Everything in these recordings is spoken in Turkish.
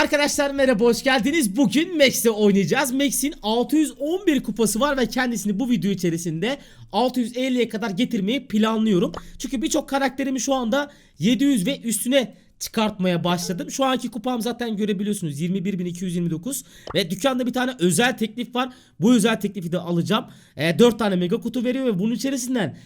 Arkadaşlar merhaba hoş geldiniz. Bugün Max'le oynayacağız. Max'in 611 kupası var ve kendisini bu video içerisinde 650'ye kadar getirmeyi planlıyorum. Çünkü birçok karakterimi şu anda 700 ve üstüne çıkartmaya başladım. Şu anki kupam zaten görebiliyorsunuz 21.229 ve dükkanda bir tane özel teklif var. Bu özel teklifi de alacağım. E, 4 tane mega kutu veriyor ve bunun içerisinden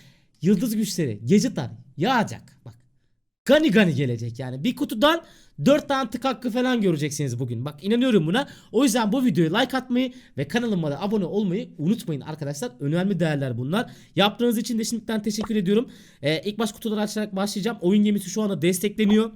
yıldız güçleri, gadgetlar yağacak. Bak Gani gani gelecek yani. Bir kutudan 4 tane tık hakkı falan göreceksiniz bugün. Bak inanıyorum buna. O yüzden bu videoya like atmayı ve kanalıma da abone olmayı unutmayın arkadaşlar. Önemli değerler bunlar. Yaptığınız için de şimdiden teşekkür ediyorum. Ee, ilk baş kutuları açarak başlayacağım. Oyun gemisi şu anda destekleniyor.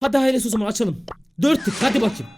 Hadi hayırlısı o zaman açalım. 4 tık hadi bakayım.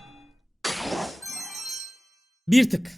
1 tık.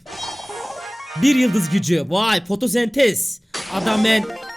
Bir yıldız gücü. Vay fotosentez. Adam ben.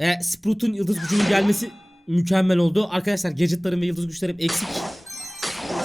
E, Sprout'un yıldız gücünün gelmesi mükemmel oldu. Arkadaşlar gadgetlarım ve yıldız güçlerim eksik.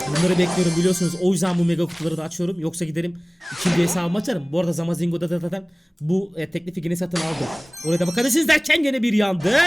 Bunları bekliyorum biliyorsunuz. O yüzden bu mega kutuları da açıyorum. Yoksa giderim ikinci hesabımı açarım. Bu arada Zamazingo'da da zaten bu e, teklifi yine satın aldım. Oraya da bakabilirsiniz derken gene bir yandı.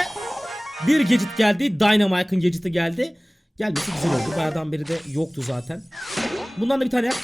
Bir gadget geldi. Dynamike'ın gadget'ı geldi. Gelmesi güzel oldu. Bayağıdan beri de yoktu zaten. Bundan da bir tane yap.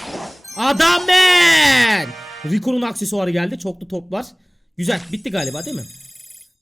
Adam ben! Rico'nun aksesuarı geldi. Çoklu top var. Güzel. Bitti galiba değil mi?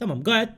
Tamam gayet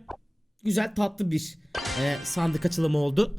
güzel tatlı bir e, sandık açılımı oldu.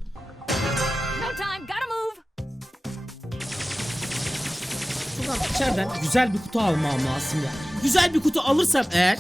Şuradan içeriden güzel bir kutu almam lazım ya. Güzel bir kutu alırsam eğer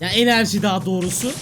ya enerji daha doğrusu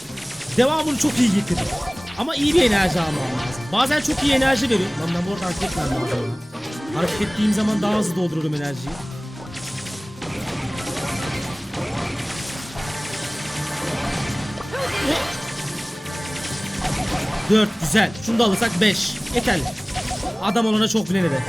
devamını çok iyi getirir. Ama iyi bir enerji almam lazım. Bazen çok iyi enerji veriyor. Lan ben bu arada hareket etmem lazım. Hareket ettiğim zaman daha hızlı doldururum enerjiyi. Dört güzel. Şunu da alırsak 5. Yeterli. Adam olana çok bile ne de.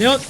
Leon.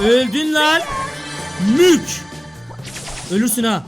Öldün lan. Mük. Ölürsün ha.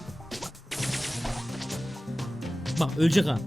Bak ölecek ha.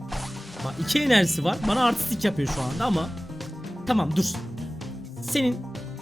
Bak iki enerjisi var. Bana artistik yapıyor şu anda ama. Tamam dur. Senin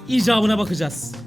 icabına bakacağız.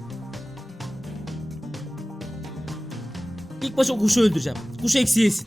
İlk başta o kuşu öldüreceğim. Kuş eksi yesin.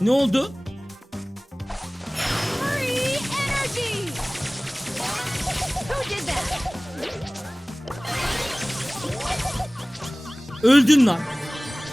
Ne oldu? Öldün lan.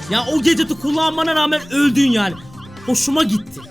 Ya o gadget'ı kullanmana rağmen öldün yani. Hoşuma gitti.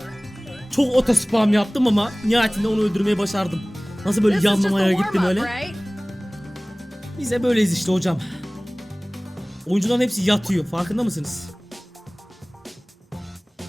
Çok oto spam yaptım ama nihayetinde onu öldürmeyi başardım. Nasıl böyle yanlamaya gittim öyle. Biz de böyleyiz işte hocam. Oyuncuların hepsi yatıyor. Farkında mısınız?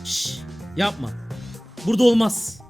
Şş, yapma. Burada olmaz.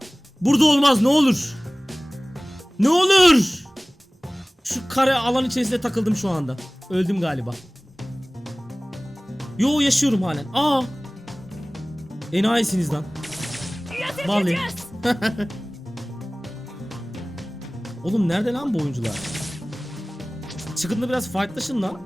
Burada olmaz ne olur. Ne olur. Şu kare alan içerisinde takıldım şu anda. Öldüm galiba. Yo yaşıyorum halen. Aa. Enayisiniz lan. Vallahi. Oğlum nerede lan bu oyuncular? Çıkın da biraz fightlaşın lan.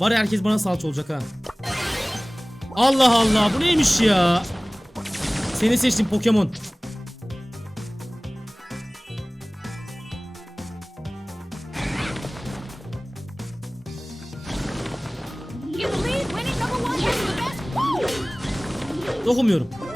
Var ya herkes bana salça olacak ha. Allah Allah bu neymiş ya? Seni seçtim Pokemon. You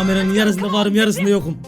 Kameranın yarısında varım yarısında yokum.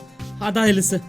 Hadi hayırlısı.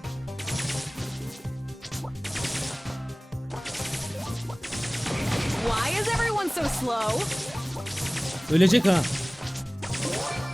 Ölecek ha.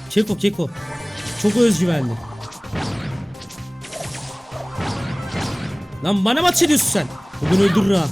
Keko keko. Çok özgüvenli. Lan bana mı ateş ediyorsun sen? Bugün öldürür ha.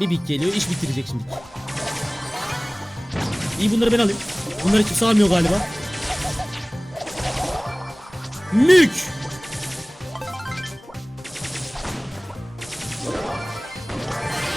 Bir bik geliyor iş bitirecek şimdi. İyi bunları ben alayım. Bunları kimse almıyor galiba. Mük.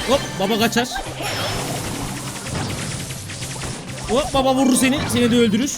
Hop baba kaçar. Hop baba vurur seni. Seni de öldürür.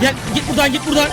Gel git buradan git buradan.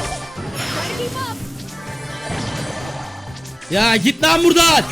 Ya git lan buradan.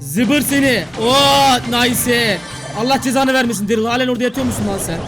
Zıbır seni. Oo nice. Allah cezanı vermesin Daryl. Halen orada yatıyor musun lan sen?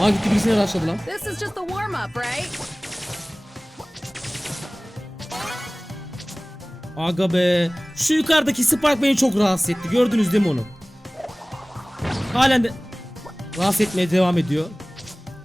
Aa gitti birisine rastladı lan. This is just the warm up, right? Aga be. Şu yukarıdaki Spark beni çok rahatsız etti. Gördünüz değil mi onu? Halen de rahatsız etmeye devam ediyor.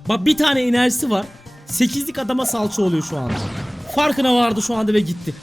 Bak bir tane enerjisi var. 8'lik adama salça oluyor şu anda. Farkına vardı şu anda ve gitti.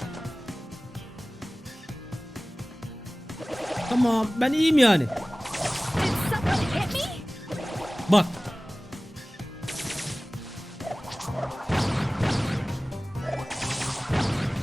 Tamam ben iyiyim yani.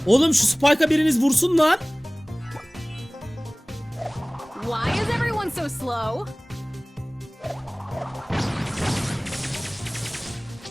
Oğlum şu Spike'a biriniz vursun lan. Why is everyone so slow?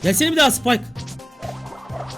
Gelsene bir daha Spike.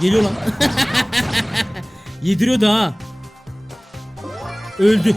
Geliyor lan. Yediriyor da ha. Öldü.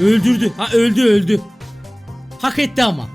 Öldürdü. Ha öldü öldü. Hak etti ama.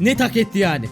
Net hak etti yani.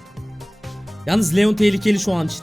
Yalnız Leon tehlikeli şu an için.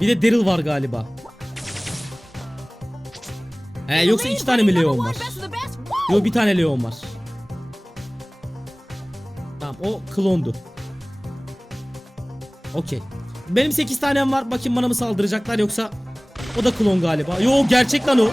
Bir de Daryl var galiba. He yoksa iki tane mi Leon var? Yok bir tane Leon var. Tamam o klondu. Okey. Benim 8 tanem var. Bakayım bana mı saldıracaklar yoksa o da klon galiba. Yo gerçek lan o.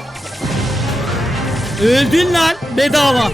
Öldün lan bedava.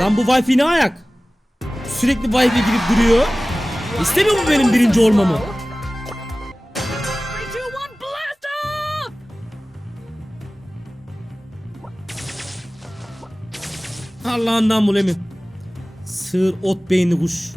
Lan bu Wi-Fi ne ayak? Sürekli Wi-Fi girip duruyor. İstemiyor mu benim birinci olmamı? Allah'ından bul emin. Sığır ot beyni kuş.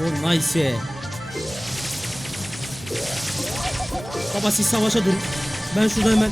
Oh nice. Baba siz savaşa durun. Ben şurada hemen.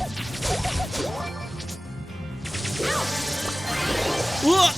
Uah!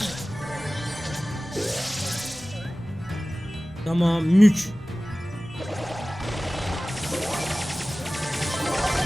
Tamam mük.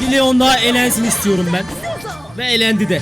Bir Leon daha elensin istiyorum ben. Ve elendi de.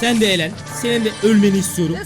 Sen de elen. Senin de ölmeni istiyorum.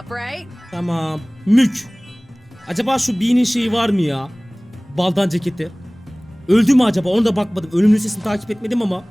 Up, right? Tamam. Mük. Acaba şu Bean'in şeyi var mı ya? Baldan ceketi. Öldü mü acaba? Onu da bakmadım. Ölüm listesini takip etmedim ama.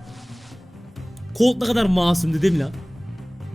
Colt ne kadar masumdu değil mi lan?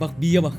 Bak B'ye bak.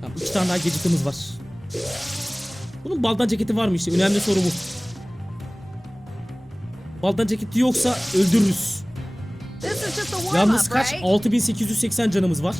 Tamam iki tane daha gecikimiz var. Bunun baldan ceketi var mı işte? Önemli soru bu. Baldan ceketi yoksa öldürürüz. Yalnız kaç? right? 6880 canımız var.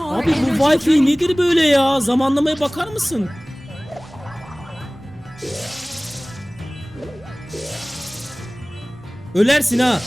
Abi bu Wi-Fi nedir böyle ya? Zamanlamaya bakar mısın? Ölersin ha.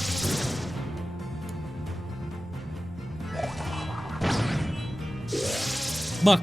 Bak,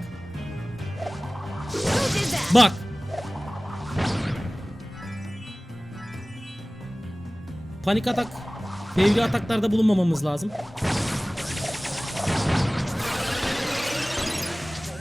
bak. Panik atak, fevri ataklarda bulunmamamız lazım.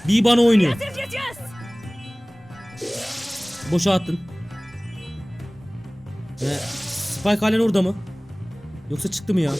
Bir bana oynuyor. Boşa attın. He, Spike halen orada mı? Yoksa çıktı mı ya?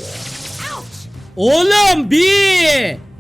Oğlum bir.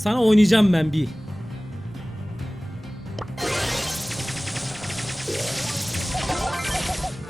Sana oynayacağım ben bir.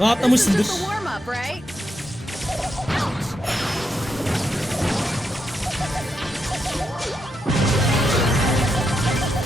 Rahatlamışsındır.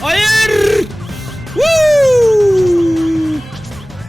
Hayır! Woo!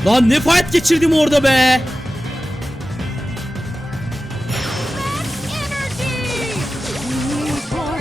Lan ne fight geçirdim orada be.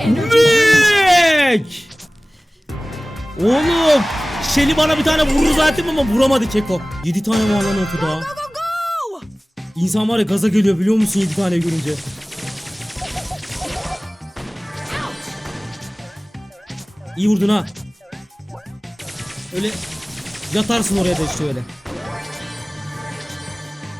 Energy! Mük! Oğlum Şeli bana bir tane vurur zaten ama vuramadı Keko. 7 tane var lan ortada. İnsan var ya gaza geliyor biliyor musun 7 tane görünce. İyi vurdun ha. Öyle yatarsın oraya da işte öyle.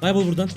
Kaybol buradan.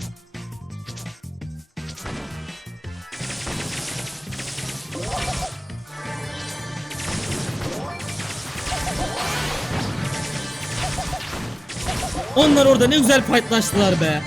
Onlar orada ne güzel fightlaştılar be.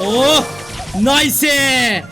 Oh! Nice!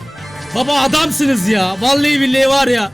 Baba adamsınız ya. Vallahi billahi var ya.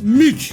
Mük.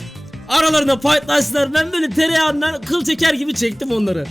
Aralarına paylaştılar. Ben böyle tereyağından kıl çeker gibi çektim onları.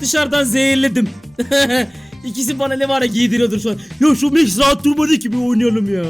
Dışarıdan zehirledim. İkisi bana ne var ya giydiriyordur şu an. Ya şu mix rahat durmadı ki bir oynayalım ya.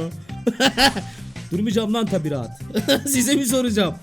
Durmayacağım lan tabi rahat. Size mi soracağım?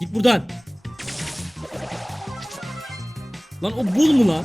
Git buradan. Lan o bul mu lan?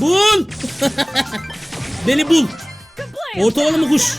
Bul! Beni bul. Ortalama kuş?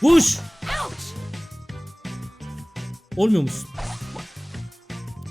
Kuş. Olmuyor musun?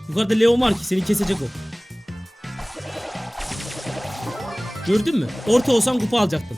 Yukarıda Leon var ki seni kesecek o. Gördün mü? Orta olsan kupa alacaktın.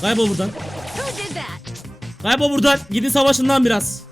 Kaybol buradan. Kaybol buradan. Gidin savaşından biraz.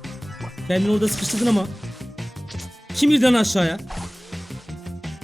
Kendini orada sıkıştırdın ama. Kim girdi lan aşağıya?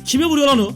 Kime vuruyor lan o?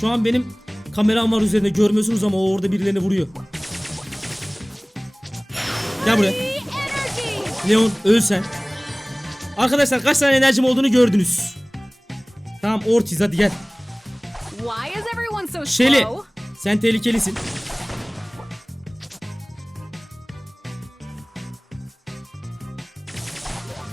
Şu an benim kameram var üzerinde görmüyorsunuz ama o orada birilerini vuruyor. Gel buraya. Leon öl sen. Arkadaşlar kaç tane enerjim olduğunu gördünüz. Tamam Ortiz hadi gel. Why is everyone so Şeli sen tehlikelisin.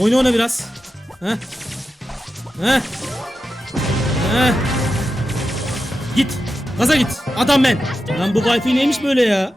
Oyna ona biraz. Heh. Heh. Heh. Git. Gaza git. Adam ben. Lan bu Wi-Fi neymiş böyle ya?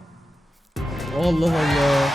Allah Allah.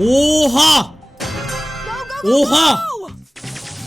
Oha! Oha!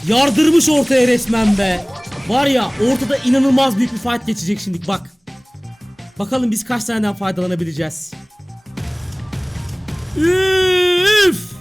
Yardırmış ortaya resmen be. Var ya ortada inanılmaz büyük bir fight geçecek şimdi bak. Bakalım biz kaç taneden faydalanabileceğiz. Üf!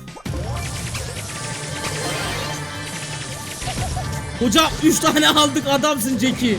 Hoca 3 tane aldık adamsın Jackie.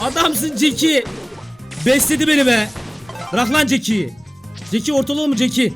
Adamsın Jackie. Besledi beni be. Bırak lan Jackie'yi. Jackie ortalığı mı Jackie?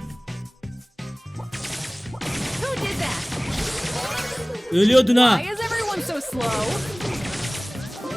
Ölüyordun ha.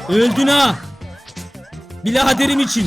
Öldün ha. Biladerim için.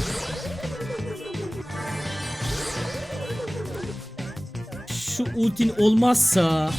Şu ultin olmazsa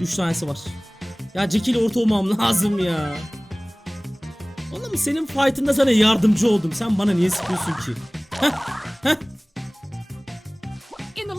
3 tanesi var. Ya Jack ile orta olmam lazım ya. Oğlum senin fight'ında sana yardımcı oldum. Sen bana niye sıkıyorsun ki? In the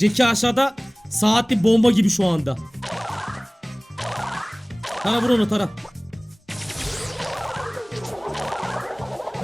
Jackie aşağıda saatli bomba gibi şu anda. Tara vur onu Tara.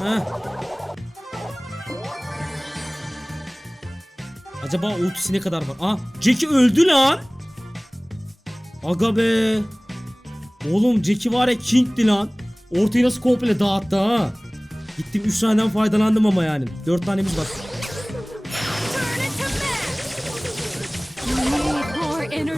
Heh. Acaba ultisi ne kadar var? Aa, Jackie öldü lan. Aga be. Oğlum Jackie var ya kingdi lan. Ortayı nasıl komple dağıttı ha. Gittim 3 taneden faydalandım ama yani. 4 tanemiz var.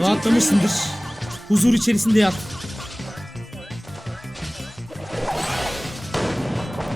Rahatlamışsındır. Huzur içerisinde yat.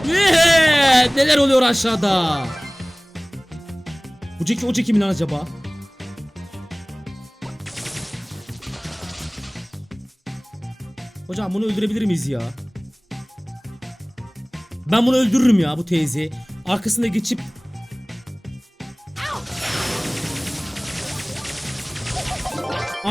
Eee, neler oluyor aşağıda? Bu Jackie o Jackie mi lan acaba? Hocam bunu öldürebilir miyiz ya? Ben bunu öldürürüm ya bu teyze. Arkasına geçip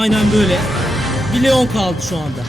Aynen böyle. Bir Leon kaldı şu anda.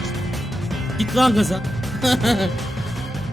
Git lan gaza.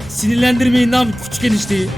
Sinirlendirmeyin lan küçük enişteyi.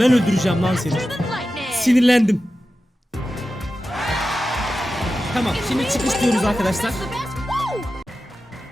Ben öldüreceğim lan seni. Sinirlendim. Tamam şimdi çıkış diyoruz arkadaşlar.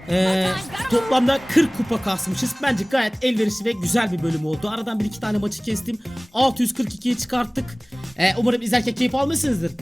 Ee, toplamda 40 kupa kasmışız. Bence gayet elverişli ve güzel bir bölüm oldu. Aradan bir iki tane maçı kestim. 642'ye çıkarttık. Ee, umarım izlerken keyif almışsınızdır.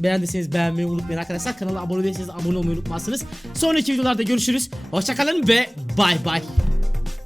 Beğendiyseniz beğenmeyi unutmayın arkadaşlar. Kanala abone değilseniz abone olmayı unutmazsınız. Sonraki videolarda görüşürüz. Hoşçakalın ve bay bay.